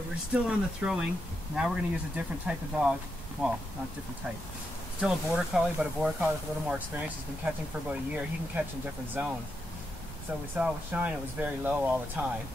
We're still on the throwing. Now we're going to use a different type of dog. Well, not different type. Still a border collie, but a border collie with a little more experience. He's been catching for about a year. He can catch in different zones. So we saw with Shine, it was very low all the time.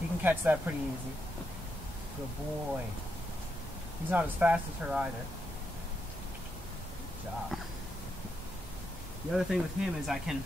He can catch that pretty easy. Good boy. He's not as fast as her either. Good job. The other thing with him is I can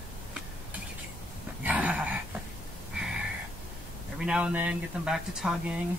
every now and then get them back to tugging.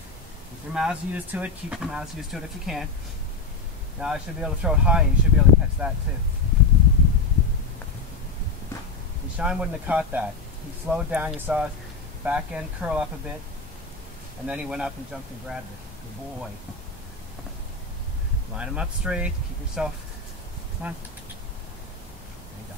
Get their mouths used to it. Keep their mouths used to it if you can. Now I should be able to throw it high and you should be able to catch that too. And Shine wouldn't have caught that. He slowed down, you saw his back end curl up a bit, and then he went up and jumped and grabbed it. Good boy. Line him up straight, keep yourself, come on. There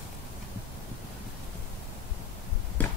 you go.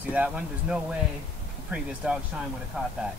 See that one? There's no way the previous dog Shine would have caught that.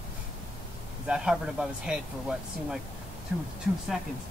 Because that hovered above his head for what seemed like two, two seconds.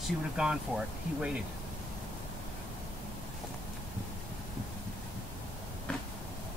She would have gone for it. He waited.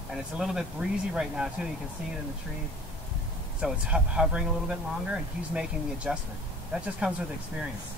And it's a little bit breezy right now too. You can see it in the tree. So it's ho hovering a little bit longer and he's making the adjustment. That just comes with experience.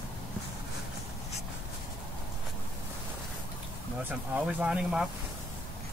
Notice I'm always lining him up,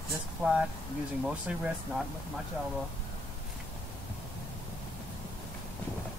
disc flat, using mostly wrist, not much elbow.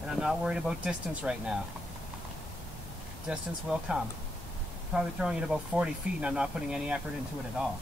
And I'm not worried about distance right now. Distance will come. Probably throwing it about 40 feet and I'm not putting any effort into it at all.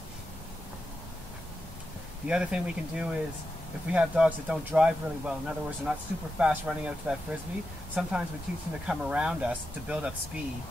The other thing we can do is if we have dogs that don't drive really well, in other words, they're not super fast running out to that frisbee, sometimes we teach them to come around us to build up speed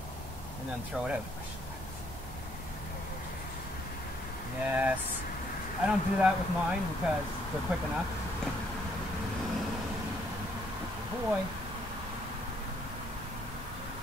and then throw it out. Yes. I don't do that with mine because they're quick enough. Boy.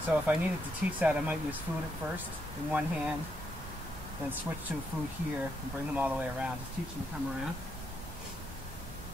So if I needed to teach that, I might use food at first in one hand, then switch to food here and bring them all the way around. Just teach them to come around.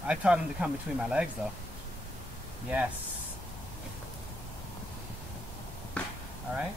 I taught him to come between my legs though. Yes. Alright?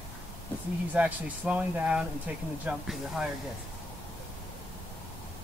See, he's actually slowing down and taking the jump to the higher disc.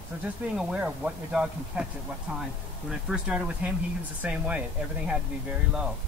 So just being aware of what your dog can catch at what time. When I first started with him, he was the same way. Everything had to be very low.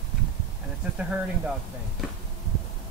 And it's just a herding dog thing.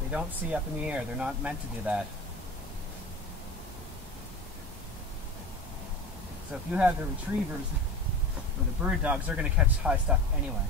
They don't see up in the air. They're not meant to do that. So if you have the retrievers or the bird dogs, they're going to catch high stuff anyway.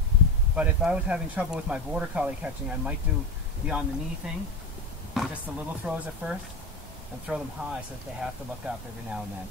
But if I was having trouble with my border collie catching, I might do the on the knee thing, just the little throws at first, and throw them high so that they have to look up every now and then.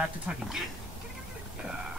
back to Tucky. Get it! Get it, get it, get it.